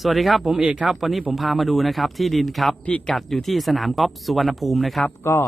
สวัสดีครับผมเอกครับวันนี้ผมพามาดูนะครับที่ดินครับพิกัดอยู่ที่สนามกอล์ฟสุวรรณภูมินะครับก็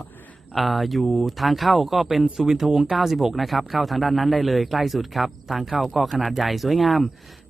เอ่ออยู่ทางเข้าก็เป็นสุวินทวงศ์96 นะครับ เข้าทางด้านนั้นได้เลยใกล้สุดครับ ทางเข้าก็ขนาดใหญ่สวยงาม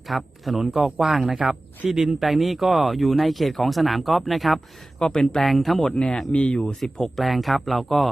ครับ ถนนก็กว้างนะครับ ที่ดินแปลงนี้ก็อยู่ในเขตของสนามกอล์ฟนะครับ ก็เป็นแปลงทั้งหมดเนี่ยมีอยู่ 16 แปลงครับ เราก็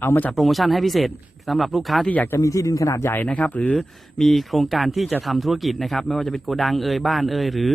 เอามาจัดโปรโมชั่นให้พิเศษสำหรับลูกค้าที่อยากจะมีที่ดินขนาดใหญ่นะครับ หรือมีโครงการที่จะทำธุรกิจนะครับ ไม่ว่าจะเป็นโกดังเอ่ยบ้านเอ่ยหรือ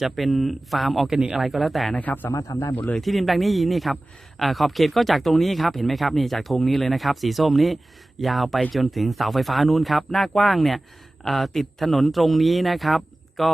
จะเป็นฟาร์มออร์แกนิกอะไรก็แล้วแต่นะครับ สามารถทำได้หมดเลยที่ดินแปลงนี้นี่ครับอขอบเขตก็จากตรงนี้ครับเห็นไหมครับนี่จากธงนี้เลยนะครับ สีส้มนี้ยาวไปจนถึงเสาไฟฟ้านู้นครับ หน้ากว้างเนี่ยติดถนนตรงนี้นะครับ ก็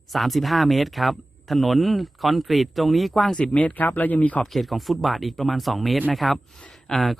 35 เมตรครับ ถนนคอนกรีตตรงนี้กว้าง 10 เมตรครับ แล้วยังมีขอบเขตของฟุตบาทอีกประมาณ 2 เมตรนะครับ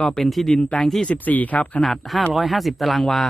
ก็เป็นที่ดินแปลงที่ 14 ครับ ขนาด 550 ตารางวา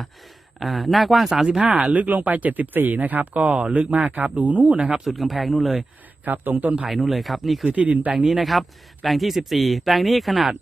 อ่าหน้ากว้าง 35 ลึกลงไป 74 นะครับ ก็ลึกมากครับ ดูนู่นนะครับ สุดกำแพงนู่นเลยครับ ตรงต้นไผ่นู่นเลยครับ นี่คือที่ดินแปลงนี้นะครับ แปลงที่ 14 แปลงนี้ขนาด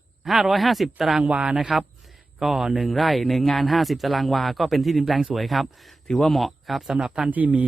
550 ตารางวา นะครับ ก็ 1 ไร่ 1 งาน 50 ตารางวา ก็เป็นที่ดินแปลงสวยครับ ถือว่าเหมาะครับสำหรับท่านที่มี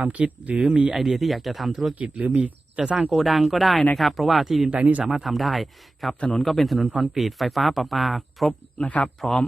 ความคิดหรือมีไอเดียที่อยากจะทำธุรกิจ หรือมีจะสร้างโกดังก็ได้นะครับ เพราะว่าที่ดินแปลงนี้สามารถทำได้ครับถนนก็เป็นถนนคอนกรีตไฟฟ้าประปาครบนะครับ พร้อม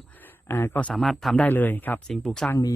อก็สามารถทำได้เลยครับ สิ่งปลูกสร้างมี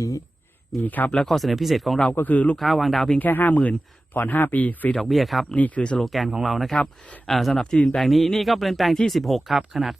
มีครับแล้วข้อเสนอพิเศษของเราก็คือลูกค้าวางดาวเพียงแค่ 50,000 ผ่อน 5 ปีฟรีดอกเบี้ยครับ นี่คือสโลแกนของเรานะครับอ่าสำหรับที่ดินแปลงนี้นี่ก็เป็นแปลงที่ 16 ครับ ขนาด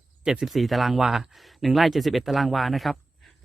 474 ตารางวา 1ไร่71 ตารางวานะครับ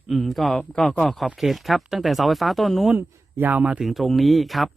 อืมก็ก็ก็ขอบเขตครับ ตั้งแต่เสาไฟฟ้าต้นนู้น ยาวมาถึงตรงนี้ครับ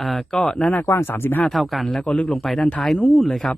อ่าก็หน้าหน้ากว้าง 35 เท่ากัน แล้วก็ลึกลงไปด้านท้ายนู่นเลยครับ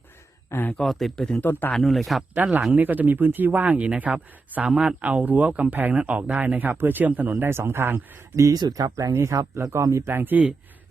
อ่าก็ติดไปถึงต้นตาลนู่นเลยครับ ด้านหลังนี่ก็จะมีพื้นที่ว่างอีกนะครับ สามารถเอารั้วกำแพงนั้นออกได้นะครับ เพื่อเชื่อมถนนได้ 2 ทาง ดีที่สุดครับแปลงนี้ครับ แล้วก็มีแปลงที่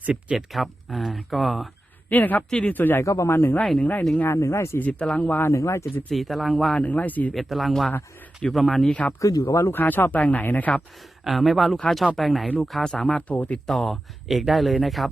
17 ครับ อ่า ก็ นี่นะครับที่ดินส่วนใหญ่ก็ประมาณ1ไร่1ไร่1งาน1ไร่40ตารางวา1ไร่74ตารางวา1ไร่41ตารางวาอยู่ประมาณนี้ครับขึ้นอยู่กับว่าลูกค้าชอบแปลงไหนนะครับไม่ว่าลูกค้าชอบแปลงไหนลูกค้าสามารถโทรติดต่อเอกได้เลยนะครับ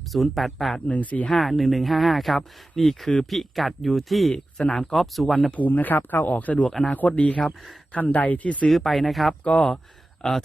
0881451155 ครับ นี่คือพิกัดอยู่ที่สนามกอล์ฟสุวรรณภูมินะครับ เข้าออกสะดวกอนาคตดีครับ ท่านใดที่ซื้อไปนะครับ ก็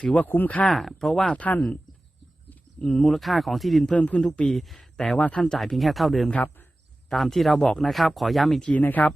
ถือว่าคุ้มค่า เพราะว่าท่าน มูลค่าของที่ดินเพิ่มขึ้นทุกปี แต่ว่าท่านจ่ายเพียงแค่เท่าเดิมครับ ตามที่เราบอกนะครับ ขอย้ำอีกทีนะครับ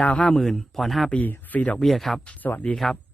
ดาวห้าหมื่นผ่อนห้าปี ฟรีดอกเบี้ยครับ สวัสดีครับ